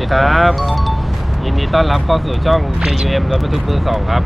ดีครับ ยินดีต้อนรับเข้าสู่ช่อง KUM รถบรรทุกมือสองครับ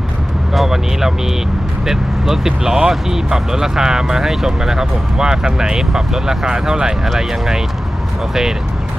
ก็วันนี้เรามีเซ็ตรถ 10 ล้อที่ปรับลดราคามาให้ชมกันนะครับผมว่าคันไหนปรับลดราคาเท่าไหร่อะไรยังไง โอเค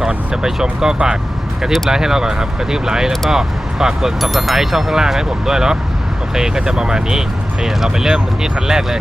ก่อนจะไปชมก็ฝากกระทืบไลค์ให้เราก่อนครับ กระทืบไลค์แล้วก็ฝากกด subscribe ช่องข้างล่างให้ผมด้วยเนาะโอเคก็จะประมาณนี้โอเคเดี๋ยวเราไปเริ่มกันที่คันแรกเลย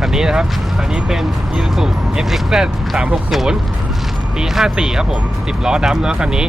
คันนี้นะครับคันนี้เป็น Isuzu FXZ 360 ปี 54 ครับผม 10 ล้อดัมเนาะคันนี้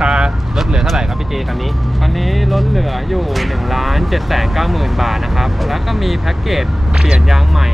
คาลดเหลือเท่าไหร่ครับพี่เจคันนี้ คันนี้ลดเหลืออยู่1ล้าน7 9 0 0 0 0บาทนะครับ แล้วก็มีแพ็กเกจเปลี่ยนยางใหม่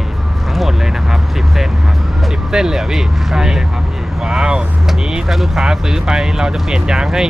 ทั้งหมดเลยนะครับ 10 เส้นครับ 10 เส้นเลยเหรอพี่ใช่เลยครับพี่ว้าวอันนี้ถ้าลูกค้าซื้อไปเราจะเปลี่ยนยางให้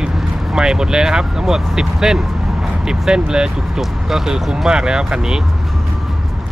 ใหม่หมดเลยนะครับ ทั้งหมด 10 เส้น 10 เส้นเลยจุกๆ ก็คือคุ้มมากเลยครับคันนี้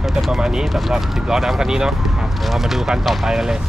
ก็จะประมาณนี้สำหรับ 10 ล้อดำคันนี้เนาะครับเดี๋ยวเรามาดูคันต่อไปกันเลย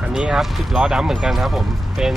คันนี้ครับ 10 ล้อดำเหมือนกันครับผมเป็น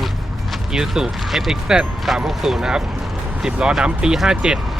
Isuzu FXZ 360 นะครับ 10 ล้อดำปี 57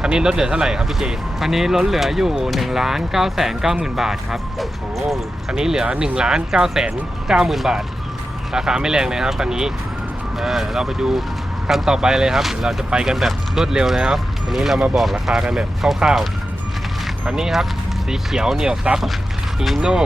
คันนี้ลดเหลือเท่าไหร่ครับพี่เจคันนี้ลดเหลืออยู่1ล้าน9 9 0 0 0 0บาทครับโอ้โหคันนี้เหลือ1นึ่งล้านเก้าแสนเก้าหมื่นบาท ราคาไม่แรงนะครับคันนี้อ่าเดี๋ยวเราไปดูคันต่อไปเลยครับเดี๋ยวเราจะไปกันแบบรวดเร็วเลยครับวันนี้เรามาบอกราคากันแบบคร่าวๆคันนี้ครับสีเขียวเหนียวซับฮีโน่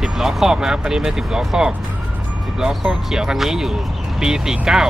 สิบล้อคอกนะครับคันนี้เป็นสิบล้อคอกสิบล้อคอกเขียวคันนี้อยู่ปีสี่เก้า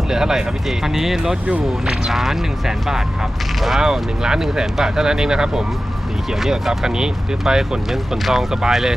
ดเหลือเท่าไหร่ครับพี่เจคันนี้ลดอยู่1ล้าน1แสนบาทครับ ว้าวหนึ่งล้านหนึ่งแสนบาทเท่านั้นเองนะครับผม สีเขียวเนี่ยครับคันนี้ซื้อไปขนเงินขนทองสบายเลย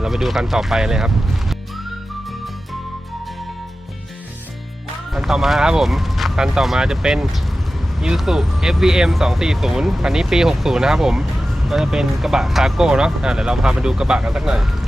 เราไปดูคันต่อไปเลยครับ คันต่อมาครับผม คันต่อมาจะเป็น i s u FVM 240 คันนี้ปี 60 นะครับผม ก็จะเป็นกระบะคาร์โก้เนาะอะเดี๋ยวเราพามาดูกระบะกันสักหน่อยก็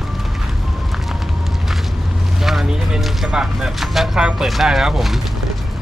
อันนี้จะเป็นกระบะแบบด้านข้างเปิดได้นะครับผม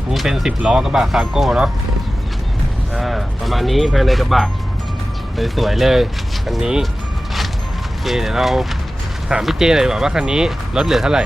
นี่เป็น10ล้อกระบะคาร์โก้เนาะอ่าประมาณนี้ภายในกระบะสวยๆเลยคันนี้โอเคเดี๋ยวเราถามพี่เจหน่อยดีกว่าว่าคันนี้ลดเหลือเท่าไหร่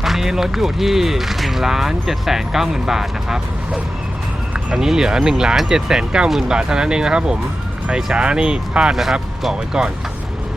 คันนี้ลดอยู่ที่1ล้าน7 9 0 0 0 0บาทนะครับคันนี้เหลือ1นึ่งล้านเจ็ดแสนเก้าหมื่นบาทเท่านั้นเองนะครับผมใครช้านี่พลาดนะครับบอกไว้ก่อน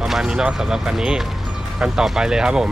ประมาณนี้เนาะสำหรับคันนี้คันต่อไปเลยครับผม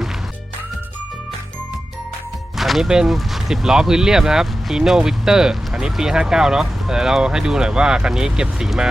อันนี้เป็น 10 ล้อพื้นเรียบนะครับ Hino Victor อันนี้ปี 59 เนาะแต่เราให้ดูหน่อยว่าคันนี้เก็บสีมา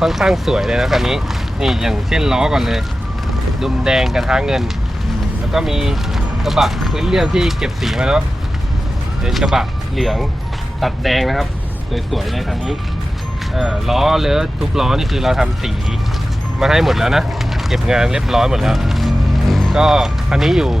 ค่อนข้างสวยเลยนะคันนี้ นี่อย่างเช่นล้อก่อนเลย ดุมแดงกระทะเงิน แล้วก็มีกระบะพื้นเรียบที่เก็บสีมาเนาะ เป็นกระบะเหลืองตัดแดงนะครับ สวยๆเลยคันนี้อ่าล้อเลอะทุกล้อนี่คือเราทำสีมาให้หมดแล้วนะ เก็บงานเรียบร้อยหมดแล้ว ก็คันนี้อยู่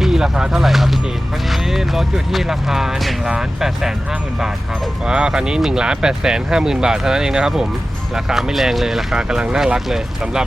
ที่ราคาเท่าไหร่ครับพี่เจคันนี้ลดอยู่ที่ราคา1ล้าน8 5 0 0 0 0บาทครับว้าวคันนี้1นึ่งล้านแปดแสนห้าหมื่นบาทเท่านั้นเองนะครับผมราคาไม่แรงเลยราคากำลังน่ารักเลยสำหรับ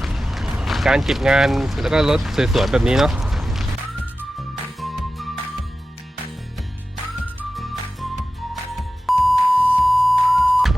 การเก็บงานแล้วก็รถสวยๆแบบนี้เนาะ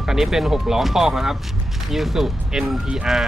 คันนี้เป็น 6 ล้อคอกนะครับ Isuzu NPR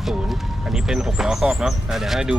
150 อันนี้เป็น 6 ล้อคอกเนาะอะเดี๋ยวให้ดู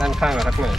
ด้านข้างกันสักหน่อย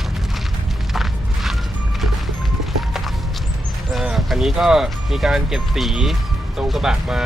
นนี้ก็มีการเก็บสีตรงกระบะมา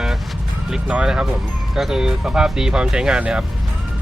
เล็กน้อยนะครับ ผมก็คือสภาพดีพร้อมใช้งานเลยครับ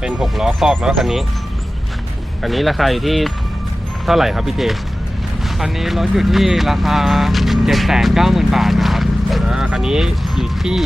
เป็น6ล้อคอกเนาะคันนี้อันนี้ราคาอยู่ที่เท่าไหร่ครับพี่เจคันนี้ลดอยู่ที่ราคา 790,000 บาทนะครับอ่าคันนี้อยู่ที่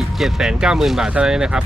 790,000 บาทเท่านั้นเองนะครับ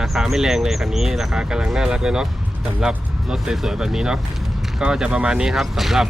ราคาไม่แรงเลยคันนี้ราคากำลังน่ารักเลยเนาะสำหรับรถสวยๆแบบนี้เนาะก็จะประมาณนี้ครับสำหรับ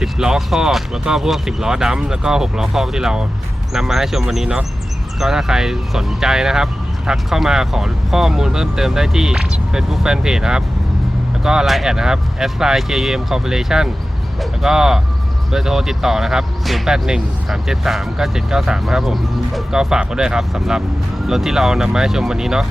10 ล้อครอบแล้วก็พวก 10 ล้อดัมแล้วก็ 6 ล้อครอบที่เรานำมาให้ชมวันนี้เนาะก็ถ้าใครสนใจนะครับ ทักเข้ามาขอข้อมูลเพิ่มเติมได้ที่ Facebook Fanpage นะครับ แล้วก็ Line แอดนะครับ s l i KUM Corporation แล้วก็เบอร์โทรติดต่อนะครับ 081 373 9793 ครับผม ก็ฝากไว้ด้วยครับสำหรับรถที่เรานำมาให้ชมวันนี้เนาะ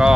ก็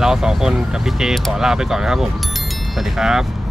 เราสองคนกับพี่เจขอลาไปก่อนนะครับผม สวัสดีครับ